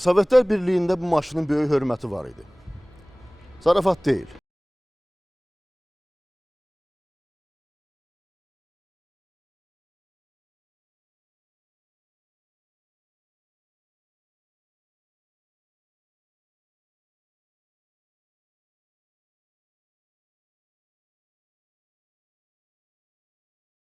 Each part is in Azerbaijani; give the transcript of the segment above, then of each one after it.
Sovetlər Birliyində bu maşının böyük hörməti var idi. Zarafat deyil.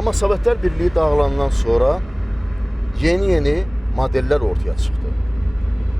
Amma Sovetlər Birliyi dağılandan sonra yeni-yeni modellər ortaya çıxdı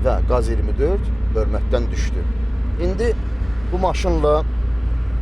və Qaz 24 hörmətdən düşdü. İndi bu maşınla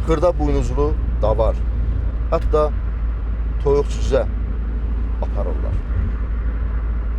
xırda buynuzlu davar, hətta toyuq süzə aparırlar.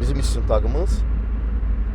Bizim istintaqımız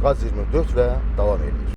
Qaz 24 və davam edir.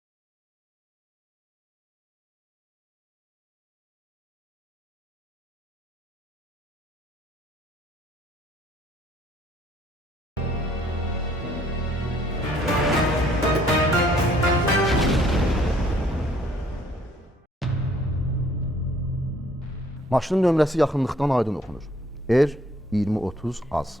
Maşının nömrəsi yaxınlıqdan aydın oxunur. R 2030 az.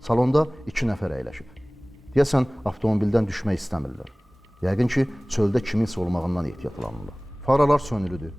Salonda 2 nəfər əyləşib. Deyəsən avtomobildən düşmək istəmirlər. Yəqin ki, çöldə kiminsə olmağından ehtiyatlanırlar. Faralar sönülüdür.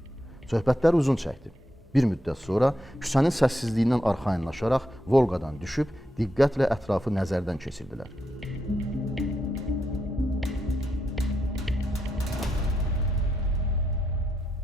Söhbətlər uzun çəkdi. Bir müddət sonra küçənin səssizliyindən arxayınlaşaraq Volqadan düşüb diqqətlə ətrafı nəzərdən keçirdilər.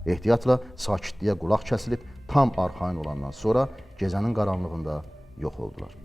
Ehtiyatla sakitliyə qulaq kəsilib tam arxayın olandan sonra gecənin qaranlığında yox oldular.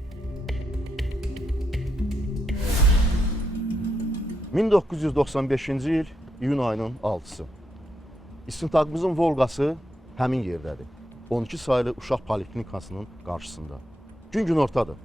1995-ci il iyun ayının 6-sı. İstintaqımızın Volqası həmin yerdədir. 12 saylı uşaq poliklinikasının qarşısında. Gün günortadır.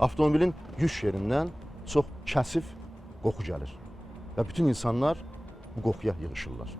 Avtomobilin yük yerindən çox kəsif qoxu gəlir və bütün insanlar bu qoxuya yığışırlar.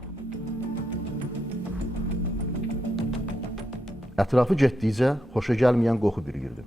Ətrafı getdikcə xoşa gəlməyən qoxu bürüyürdü.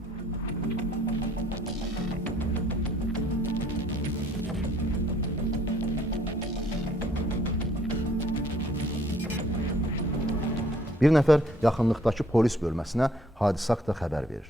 Bir nəfər yaxınlıqdakı polis bölməsinə hadisə haqqında xəbər verir.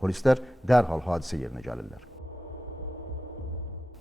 Polislər dərhal hadisə yerinə gəlirlər.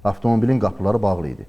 Avtomobilin qapıları bağlı idi.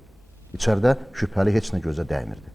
İçəridə şübhəli heç nə gözə dəymirdi.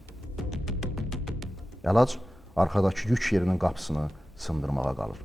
Əlac arxadakı yük yerinin qapısını sındırmağa qalır.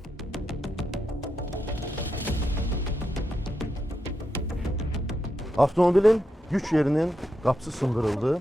Avtomobilin yük yerinin qapısı sındırıldı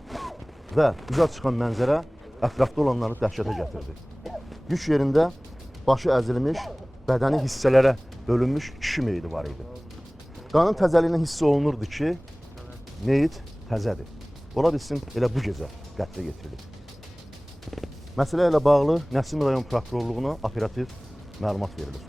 və üzə çıxan mənzərə ətrafda olanları dəhşətə gətirdi. Yük yerində başı əzilmiş, bədəni hissələrə bölünmüş kişi meyidi var idi. Qanın təzəliyindən hiss olunurdu ki, meyit təzədir. Ola bilsin elə bu gecə qətlə yetirilib. Məsələ ilə bağlı Nəsim rayon prokurorluğuna operativ məlumat verilir.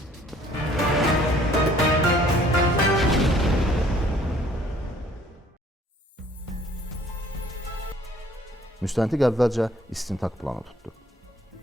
Müstəntiq əvvəlcə istintaq planı tutdu.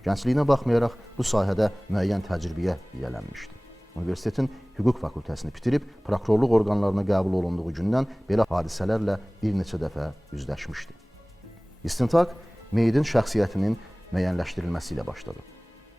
Gəncliyinə baxmayaraq bu sahədə müəyyən təcrübəyə yiyələnmişdi. Universitetin hüquq fakültəsini bitirib prokurorluq orqanlarına qəbul olunduğu gündən belə hadisələrlə bir neçə dəfə üzləşmişdi. İstintaq meyidin şəxsiyyətinin müəyyənləşdirilməsi başladı.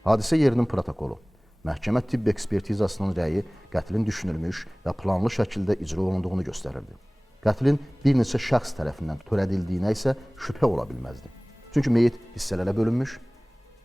Hadisə yerinin protokolu, məhkəmə tibb ekspertizasının rəyi qətlin düşünülmüş və planlı şəkildə icra olunduğunu göstərirdi. Qətlin bir neçə şəxs tərəfindən törədildiyinə isə şübhə ola bilməzdi. Çünki meyit hissələrə bölünmüş,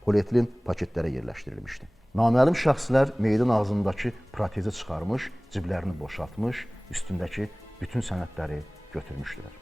polietilin paketlərə yerləşdirilmişdi. Naməlum şəxslər meyidin ağzındakı protezi çıxarmış, ciblərini boşaltmış, üstündəki bütün sənədləri götürmüşdülər.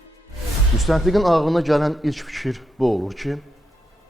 Müstəntiqin ağlına gələn ilk fikir bu olur ki,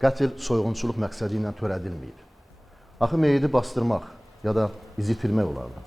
Qətl soyğunçuluq məqsədi ilə törədilməyib. Axı meyidi bastırmaq ya da izi itirmək olardı.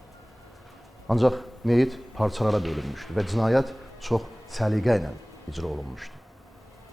Ancaq meyid parçalara bölünmüşdü və cinayət çox səliqə ilə icra olunmuşdu.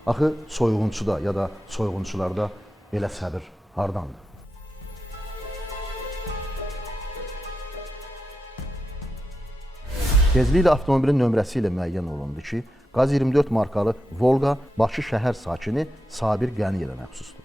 Axı soyğunçuda ya da soyğunçularda belə səbir hardandır? Tezliklə avtomobilin nömrəsi ilə müəyyən olundu ki, Qaz 24 markalı Volqa Bakı şəhər sakini Sabir Qəniyevə məxsusdur.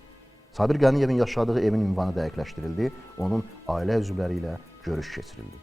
Sabir Qəniyevin yaşadığı evin ünvanı dəqiqləşdirildi, onun ailə üzvləri ilə görüş keçirildi.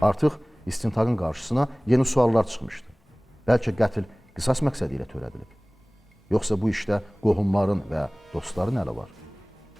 Artıq istintaqın qarşısına yeni suallar çıxmışdı. Bəlkə qətl qisas məqsədi ilə törədilib. Yoxsa bu işdə qohumların və dostların əli var.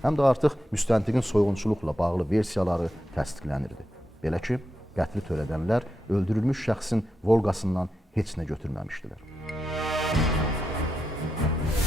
Həm də artıq müstəntiqin soyğunçuluqla bağlı versiyaları təsdiqlənirdi. Belə ki, qətli törədənlər öldürülmüş şəxsin Volqasından heç nə götürməmişdilər.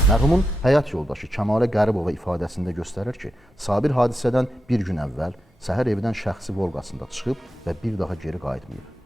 Mərhumun həyat yoldaşı Kəmalə Qəribova ifadəsində göstərir ki, Sabir hadisədən bir gün əvvəl səhər evdən şəxsi Volqasında çıxıb və bir daha geri qayıtmayıb.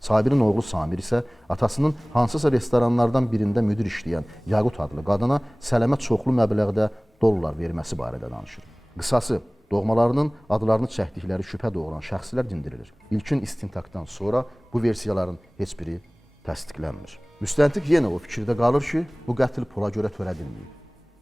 Sabirin oğlu Samir isə atasının hansısa restoranlardan birində müdir işləyən Yaqut adlı qadına sələmə çoxlu məbləğdə dollar verməsi barədə danışır. Qısası, doğmalarının adlarını çəkdikləri şübhə doğuran şəxslər dindirilir. İlkin istintaqdan sonra bu versiyaların heç biri təsdiqlənmir. Müstəntiq yenə o fikirdə qalır ki, bu qətl pula görə törədilməyib.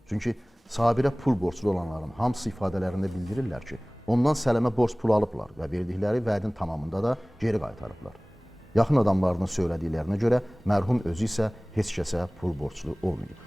Çünki Sabirə pul borclu olanların hamısı ifadələrində bildirirlər ki, ondan sələmə borc pul alıblar və verdikləri vədin tamamında da geri qaytarıblar. Yaxın adamlarının söylədiklərinə görə mərhum özü isə heç kəsə pul borclu olmayıb.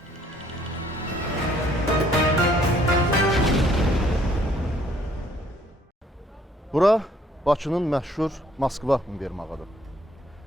Bura Bakının məşhur Moskva univermağıdır.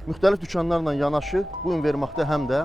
Müxtəlif dükanlarla yanaşı bu univermağda həm də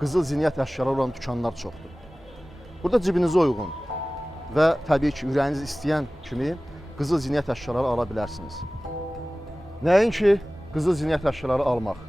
qızıl zinət əşyaları olan dükanlar çoxdur. Burada cibinizə uyğun və təbii ki, ürəyiniz istəyən kimi qızıl zinət əşyaları ala bilərsiniz. Nəinki qızıl zinət əşyaları almaq,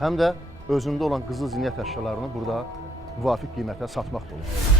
həm də özündə olan qızıl zinət əşyalarını burada müvafiq qiymətə satmaq olur.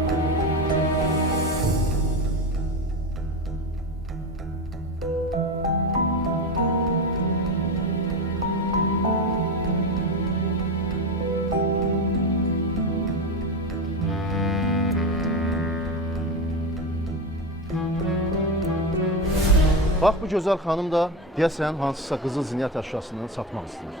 Bax bu gözəl xanım da deyəsən hansısa qızıl zinət əşyasını satmaq istəyir.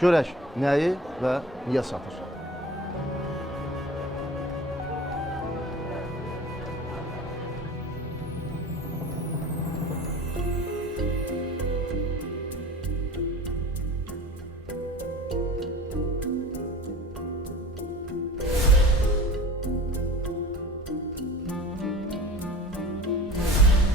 Görək nəyi və niyə satır.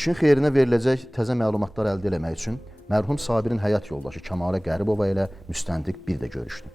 İşin xeyrinə veriləcək təzə məlumatlar əldə etmək üçün mərhum Sabirin həyat yoldaşı Kəmalə Qəribova ilə müstəntiq bir də görüşdü.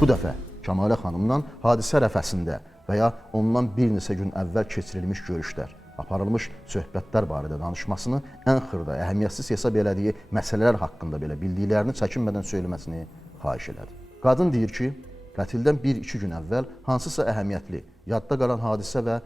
Bu dəfə Kəmalə xanımdan hadisə rəfəsində və ya ondan bir neçə gün əvvəl keçirilmiş görüşlər, aparılmış söhbətlər barədə danışmasını, ən xırda, əhəmiyyətsiz hesab elədiyi məsələlər haqqında belə bildiklərini çəkinmədən söyləməsini xahiş elədi. Qadın deyir ki, qətildən 1-2 gün əvvəl hansısa əhəmiyyətli, yadda qalan hadisə və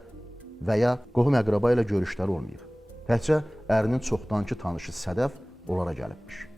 və ya qohum-əqraba ilə görüşləri olmayıb. Təkcə ərinin çoxdankı tanışı Sədəf onlara gəlibmiş.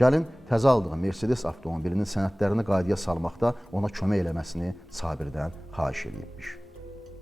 Gəlin təzə aldığı Mercedes avtomobilinin sənədlərini qaydaya salmaqda ona kömək eləməsini Sabirdən xahiş edibmiş.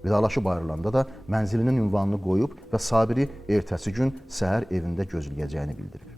Vidalaşıb ayrılanda da mənzilinin ünvanını qoyub və Sabiri ertəsi gün səhər evində gözləyəcəyini bildirib.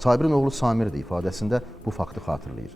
Sabirin oğlu Samir də ifadəsində bu faktı xatırlayır.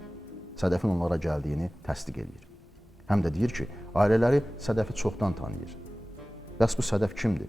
Sədəfin onlara gəldiyini təsdiq edir. Həm də deyir ki, ailələri Sədəfi çoxdan tanıyır. Bəs bu Sədəf kimdir?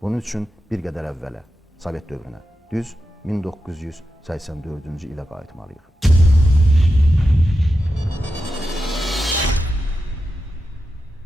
Bunun üçün bir qədər əvvələ, Sovet dövrünə, düz 1984-cü ilə qayıtmalıyıq.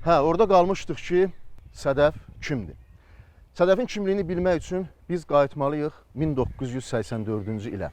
Hə, orada qalmışdıq ki, Sədəf kimdir? Sədəfin kimliyini bilmək üçün biz qayıtmalıyıq 1984-cü ilə.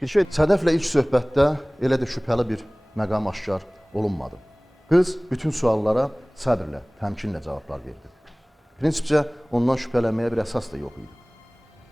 Bir şey, Sədəflə ilk söhbətdə elə də şübhəli bir məqam aşkar olunmadı. Qız bütün suallara səbrlə, təmkinlə cavablar verdi. Prinsipcə ondan şübhələnməyə bir əsas da yox idi.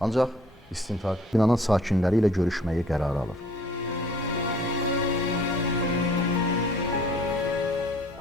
Ancaq istintaq binanın sakinləri ilə görüşməyi qərara alır.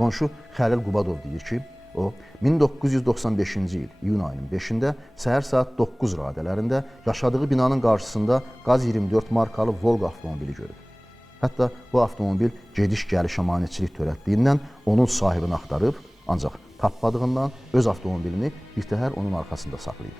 Qonşu Xəlil Qubadov deyir ki, O 1995-ci il iyun ayının 5-də səhər saat 9 radələrində yaşadığı binanın qarşısında Qaz 24 markalı Volga avtomobili görüb. Hətta bu avtomobil gediş-gəlişə maneçilik törətdiyindən onun sahibini axtarıb, ancaq tapmadığından öz avtomobilini birtəhər onun arxasında saxlayıb.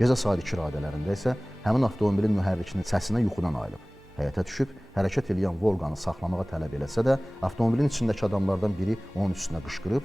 Gecə saat 2 radələrində isə həmin avtomobilin mühərrikinin səsinə yuxudan ayılıb. Həyətə düşüb hərəkət edən Volqanı saxlamağa tələb eləsə də, avtomobilin içindəki adamlardan biri onun üstünə qışqırıb,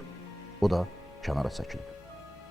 o da kənara çəkilib.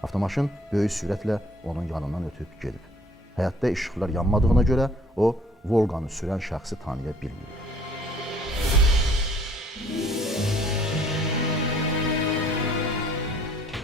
Avtomaşın böyük sürətlə onun yanından ötüb gedib. Həyətdə işıqlar yanmadığına görə o Volqanı sürən şəxsi tanıya bilmir.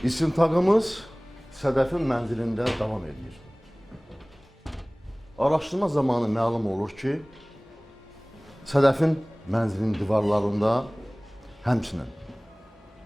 İstintaqımız Sədəfin mənzilində davam edir. Araşdırma zamanı məlum olur ki, Sədəfin mənzilinin divarlarında həmçinin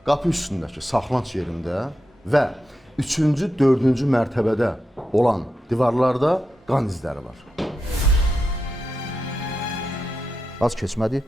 qapı üstündəki saxlanç yerində və 3-cü, 4-cü mərtəbədə olan divarlarda qan izləri var. Az keçmədi,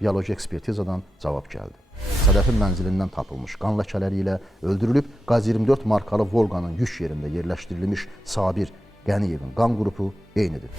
bioloji ekspertizadan cavab gəldi. Sədəfin mənzilindən tapılmış qan ləkələri ilə öldürülüb Qaz 24 markalı Volqanın yük yerində yerləşdirilmiş Sabir Qəniyevin qan qrupu eynidir.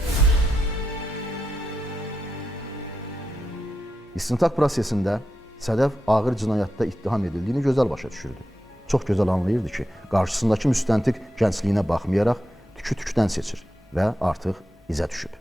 İstintaq prosesində Sədəf ağır cinayətdə ittiham edildiyini gözəl başa düşürdü. Çox gözəl anlayırdı ki, qarşısındakı müstəntiq gəncliyinə baxmayaraq tükü-tükdən seçir və artıq izə düşüb.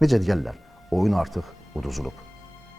Necə deyərlər, oyun artıq uduzulub.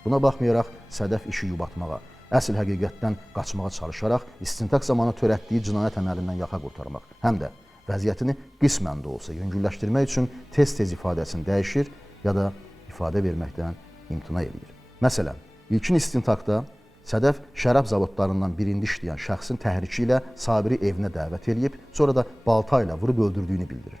Buna baxmayaraq Sədəf işi yubatmağa, əsl həqiqətdən qaçmağa çalışaraq istintaq zamanı törətdiyi cinayət əməlindən yaxa qurtarmaq, həm də vəziyyətini qismən də olsa yüngülləşdirmək üçün tez-tez ifadəsini dəyişir ya da ifadə verməkdən imtina edir. Məsələn, ilkin istintaqda Sədəf şərab zavodlarından birində işləyən şəxsin təhriki ilə Sabiri evinə dəvət eləyib, sonra da balta ilə vurub öldürdüyünü bildirir.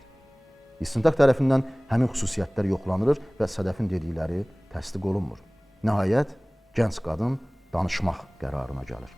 İstintaq tərəfindən həmin xüsusiyyətlər yoxlanılır və Sədəfin dedikləri təsdiq olunmur. Nəhayət, gənc qadın danışmaq qərarına gəlir.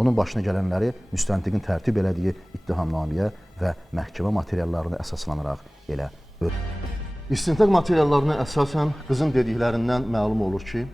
Onun başına gələnləri müstəntiqin tərtib elədiyi ittihamnaməyə və məhkəmə materiallarına əsaslanaraq elə öd. İstintaq materiallarına əsasən qızın dediklərindən məlum olur ki,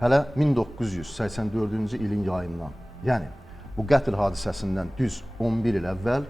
hələ 1984-cü ilin yayından, yəni bu qətl hadisəsindən düz 11 il əvvəl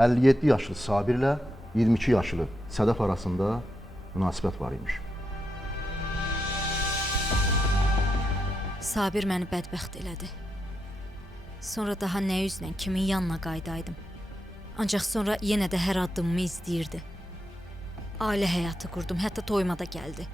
57 yaşlı Sabirlə 22 yaşlı Sədəf arasında münasibət var imiş. Sabir məni bədbəxt elədi. Sonra daha nə üzlə kimin yanına qaydaydım. Ancaq sonra yenə də hər addımımı izləyirdi. Ailə həyatı qurdum, hətta toyuma da gəldi.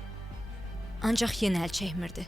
Ancaq yenə əl çəkmirdi.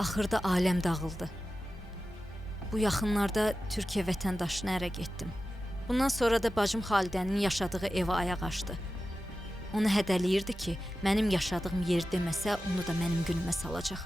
Axırda aləm dağıldı. Bu yaxınlarda Türkiyə vətəndaşına ərə getdim. Bundan sonra da bacım Xalidənin yaşadığı evə ayaq açdı. Onu hədələyirdi ki, mənim yaşadığım yer deməsə, onu da mənim günümə salacaq.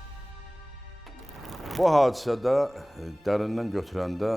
Bu hadisədə e, dərindən götürəndə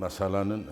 məsələnin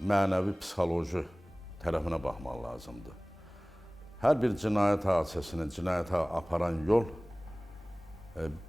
mənəvi psixoloji tərəfinə baxmaq lazımdır. Hər bir cinayət hadisəsini cinayətə aparan yol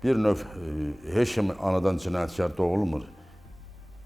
bir növ e, heç kim anadan cinayətkar doğulmur,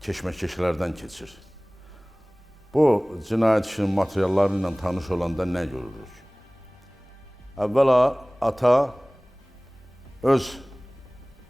keşməkeşlərdən keçir. Bu cinayət işinin materialları ilə tanış olanda nə görürük? Əvvəla ata öz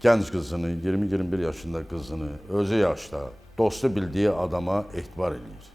gənc qızını, 20-21 yaşında qızını, özü yaşda, dostu bildiyi adama etibar eləyir.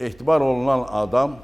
Etibar olunan adam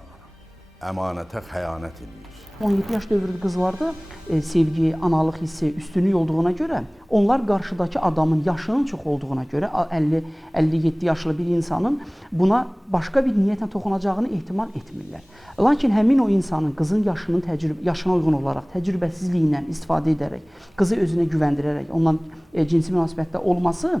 əmanətə xəyanət eləyir. 17 yaş dövrlü qızlarda e, sevgi, analıq hissi üstünlük olduğuna görə onlar qarşıdakı adamın yaşının çox olduğuna görə 50 57 yaşlı bir insanın buna başqa bir niyyətlə toxunacağını ehtimal etmirlər. Lakin həmin o insanın qızın yaşının təcrübə yaşına uyğun olaraq təcrübəsizliyindən istifadə edərək, qızı özünə güvəndirərək ondan e, cinsi münasibətdə olması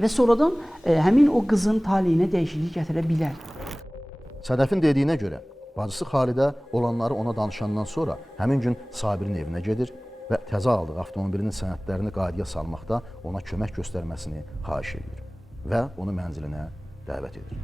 və sonradan e, həmin o qızın taleyinə dəyişiklik gətirə bilər. Sədəfin dediyinə görə bacısı Xalidə olanları ona danışandan sonra həmin gün Sabirin evinə gedir və təzə aldığı avtomobilinin sənədlərini qaydaya salmaqda ona kömək göstərməsini xahiş edir və onu mənzilinə dəvət edir.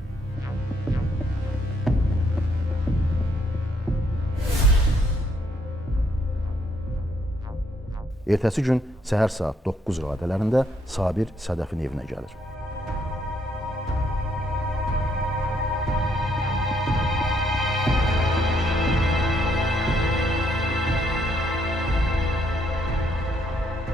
Ertəsi gün səhər saat 9 radələrində Sabir Sədəfin evinə gəlir.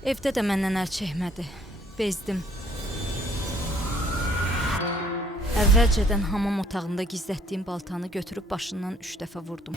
Evdə də məndən əl çəkmədi. Bezdim. Əvvəlcədən hamam otağında gizlətdiyim baltanı götürüb başından 3 dəfə vurdum.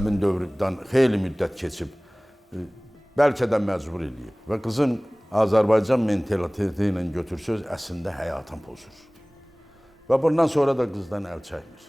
Həmin dövrdən xeyli müddət keçib, e, bəlkə də məcbur eləyib və qızın Azərbaycan mentaliteti ilə götürsöz əslində həyatın pozur. Və bundan sonra da qızdan əl çəkmir.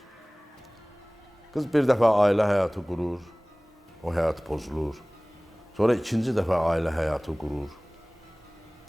Qız bir dəfə ailə həyatı qurur, o həyat pozulur. Sonra ikinci dəfə ailə həyatı qurur.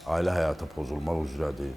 Ailə həyatı pozulmaq üzrədir.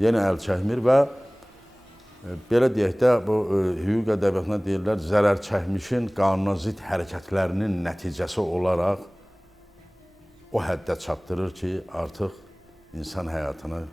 Yenə əl çəkmir və belə deyək də bu e, hüquq ədəbiyyatına deyirlər zərər çəkmişin qanuna zidd hərəkətlərinin nəticəsi olaraq o həddə çatdırır ki, artıq insan həyatını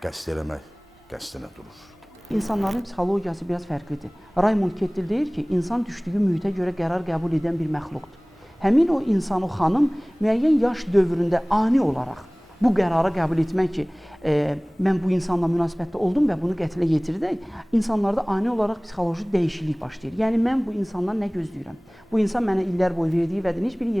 qəsd eləmək qəsdinə durur. İnsanların psixologiyası biraz fərqlidir. Raymond Kettil deyir ki, insan düşdüyü mühitə görə qərar qəbul edən bir məxluqdur. Həmin o insan, o xanım müəyyən yaş dövründə ani olaraq bu qərarı qəbul etmək ki, e, mən bu insanla münasibətdə oldum və bunu qətlə yetirdik, insanlarda ani olaraq psixoloji dəyişiklik başlayır. Yəni mən bu insandan nə gözləyirəm? Bu insan mənə illər boyu verdiyi vədin heç birini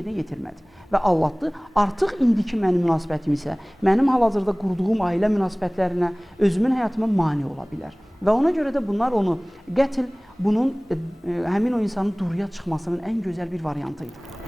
yerinə yetirmədi və aldatdı. Artıq indiki mənim münasibətim isə mənim hal-hazırda qurduğum ailə münasibətlərinə, özümün həyatıma mane ola bilər. Və ona görə də bunlar onu qətl bunun e, e, həmin o insanın duruya çıxmasının ən gözəl bir variantı idi.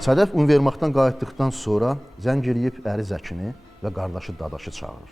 Sədəf Univermaqdan qayıtdıqdan sonra zəng eləyib əri Zəkini və qardaşı Dadaşı çağırır.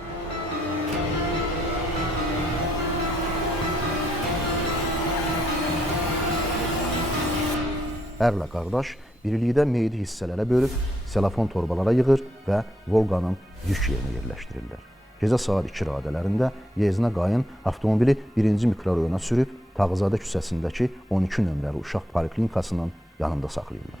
Ərlə qardaş birlikdə meyidi hissələrə bölüb selafon torbalara yığır və Volqanın yük yerinə yerləşdirirlər. Gecə saat 2 radələrində Yeznə Qayın avtomobili 1-ci mikrorayona sürüb Tağızadə küçəsindəki 12 nömrəli uşaq poliklinikasının yanında saxlayırlar.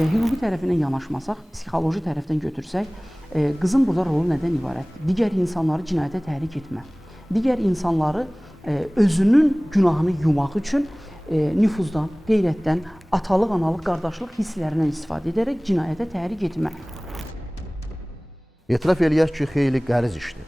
Hüquqi tərəfindən yanaşmasaq, psixoloji tərəfdən götürsək, e, qızın burada rolu nədən ibarətdir? Digər insanları cinayətə təhrik etmə. Digər insanları e, özünün günahını yumaq üçün e, nüfuzdan, qeyrətdən, atalıq, analıq, qardaşlıq hisslərindən istifadə edərək cinayətə təhrik etmə. Etiraf eləyək ki, xeyli qəriz işdir.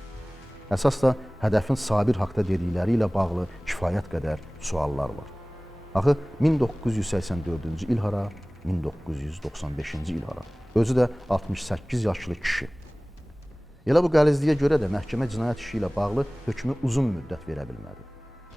Əsas da hədəfin Sabir haqda dedikləri ilə bağlı kifayət qədər suallar var. Axı 1984-cü il hara, 1995-ci il hara. Özü də 68 yaşlı kişi. Elə bu qəlizliyə görə də məhkəmə cinayət işi ilə bağlı hökmü uzun müddət verə bilmədi.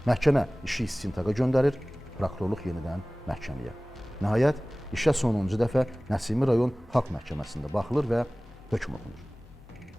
Məhkəmə işi istintaqa göndərir, prokurorluq yenidən məhkəməyə. Nəhayət, işə sonuncu dəfə Nəsimi rayon Haqq Məhkəməsində baxılır və hökm oxunur.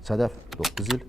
Sədəf 9 il,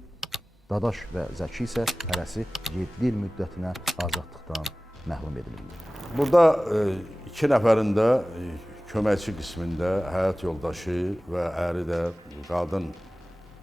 Dadaş və Zəki isə hərəsi 7 il müddətinə azadlıqdan məhrum edilirlər. Burada e, iki nəfərin də e, köməkçi qismində həyat yoldaşı və əri də qadın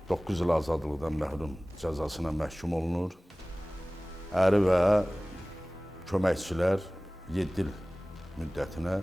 9 il azadlıqdan məhrum cəzasına məhkum olunur. Əri və köməkçilər 7 il müddətinə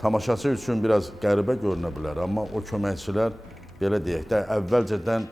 tamaşaçı üçün biraz qəribə görünə bilər, amma o köməkçilər belə deyək də əvvəlcədən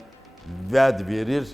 vəd verir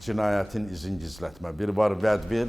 cinayətin izin gizlətmə. Bir var vəd vermir,